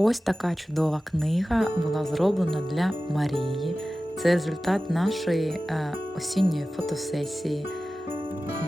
Ось така чудова книга була зроблена для Марії. Це результат нашої е, осінньої фотосесії.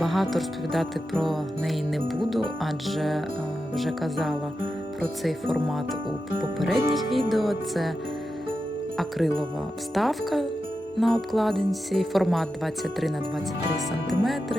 Багато розповідати про неї не буду, адже е, вже казала про цей формат у попередніх відео. Це акрилова вставка на обкладинці, формат 23 на 23 см,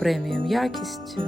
преміум якість.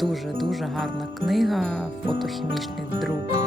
Дуже-дуже гарна книга, фотохімічний друк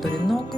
сторінок.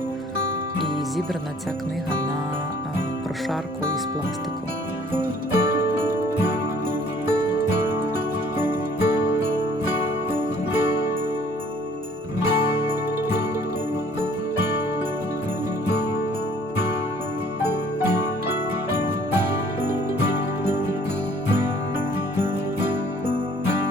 І зібрана ця книга на прошарку із пластику.